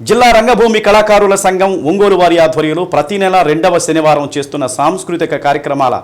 జిల్లా రంగభూమి కళాకారుల సంఘం ఒంగోలు వారి ఆధ్వర్యంలో ప్రతి నెల రెండవ శనివారం చేస్తున్న సాంస్కృతిక కార్యక్రమాల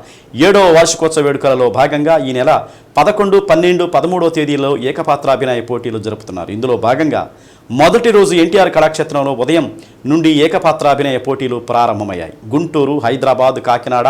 ఏడవ వార్షికోత్సవ వేడుకలలో భాగంగా ఈ నెల పదకొండు పన్నెండు పదమూడవ తేదీలో ఏకపాత్రాభినయ పోటీలు జరుపుతున్నారు. ఇందులో భాగంగా మొదటి రోజు ఎన్టీఆర్ కళాక్షేత్రంలో ఉదయం నుండి ఏకపాత్రాభినయ పోటీలు ప్రారంభమయ్యాయి. గుంటూరు హైదరాబాద్ కాకినాడ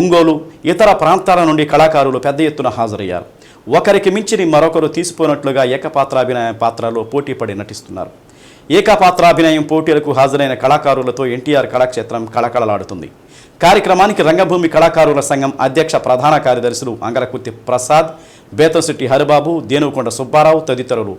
ఒంగోలు ఇతర ప్రాంతాల నుండి కళాకారులు పెద్ద ఎత్తున హాజరయ్యారు. ఒకరికి మించిని మరొకరు తీసిపోయినట్లుగా ఏకపాత్రాభినయ పాత్రలో పోటీపడి నటిస్తున్నారు. ఏకపాత్రాభినయం పోటీలకు హాజరైన కళాకారులతో ఎన్టీఆర్ కళాక్షేత్రం కళకళలాడుతుంది. కార్యక్రమానికి రంగభూమి కళాకారుల సంఘం అధ్యక్ష ప్రధాన కార్యదర్శులు అంగరకుర్తి ప్రసాద్ బేతంశెట్టి హరిబాబు దేనుకొండ సుబ్బారావు తదితరులు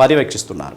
పర్యవేక్షిస్తున్నారు.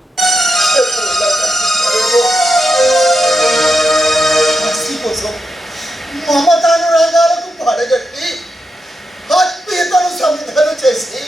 చేసి.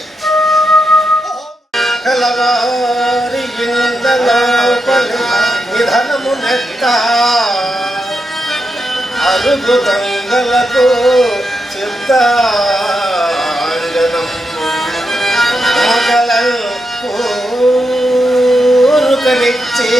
నిధనము నెక్క అరుగు దంగలకు సిద్ధాంజనం మొగలల్ ఊరుకనిచ్చి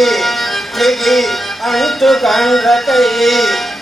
అంటు కండ్రకై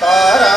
తారా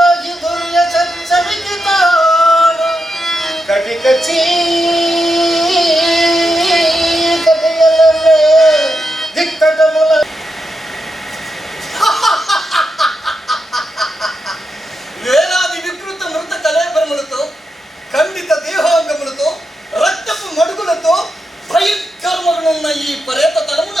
ఈ పరేత తలమున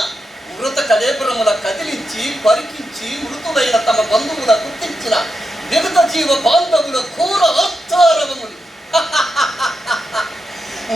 మృత కలేబరముల కదిలించి పరికించి మృతులైన తమ బంధువుల గుర్తించిన విగత జీవ బాంధవుల ఘోర ఆచారవములు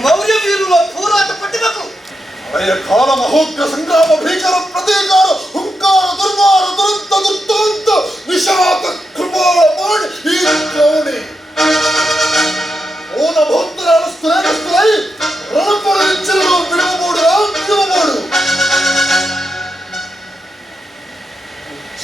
మౌర్య వీరుల పోరాట పట్టినకు అయ కాల మహోగ్ర సంగ్రామ భీకర ప్రతీకార హుంకార దుర్వార దురంత దుర్దాంత విషాక కృపాల మాడి ఈ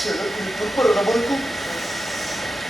చెలకుని తుప్పరణ వరకు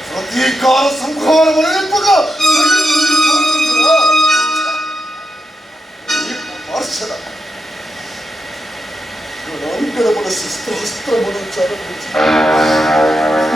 ప్రతీకార సంహారం అనేపుగా ఈ పార్షద గణాంకరముల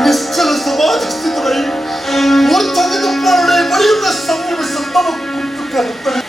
నిశ్చల సమాధి స్థితులై పడి ఉన్న సంయమ సంతమ గుర్తు కలుపుకొని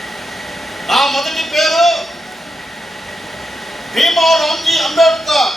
నా మొదటి పేరు భీమారాంజీ అంబేద్కర్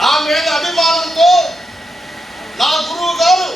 నా మీద అభిమానంతో నా గురువు గారు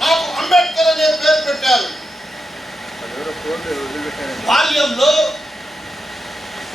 నాకు అంబేద్కర్ అనే పేరు పెట్టారు. బాల్యంలో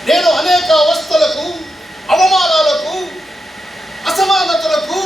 నేను అనేక అవస్థలకు అవమానాలకు అసమానతలకు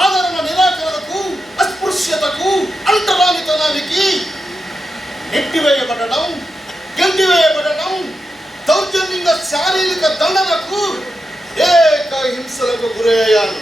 ఆదరణ నిరాకరణకు అస్పృశ్యతకు అంటరానితనానికి నెట్టివేయబడడం గెంటివేయబడడం దౌర్జన్యంగా శారీరక దండనకు అనేక హింసలకు గురయ్యాను.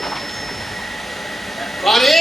కానీ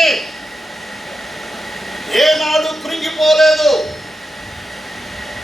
ఏనాడు కృంగిపోలేదు.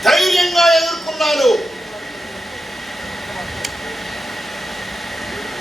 ధైర్యంగా ఎదుర్కొన్నాను.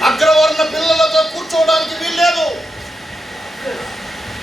అగ్రవర్ణ పిల్లలతో కూర్చోవడానికి వీల్లేదు.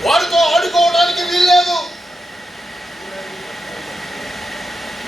వారితో ఆడుకోవడానికి వీల్లేదు.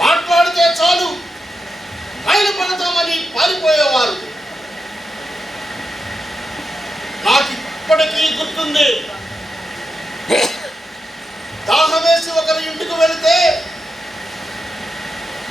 మాట్లాడితే చాలు. ఆయన పడతామని పారిపోయేవారు నాకు ఇప్పటికీ గుర్తుంది. దాహమేసి ఒకరి ఇంటికి వెళితే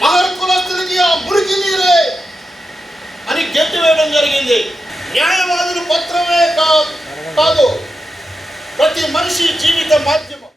మహర్కులస్తులకి ఆ మురికి నీరే అని గెట్టి వేయడం జరిగింది. న్యాయవాదులు పత్రమే కాదు. ప్రతి మనిషి జీవిత మాధ్యమం.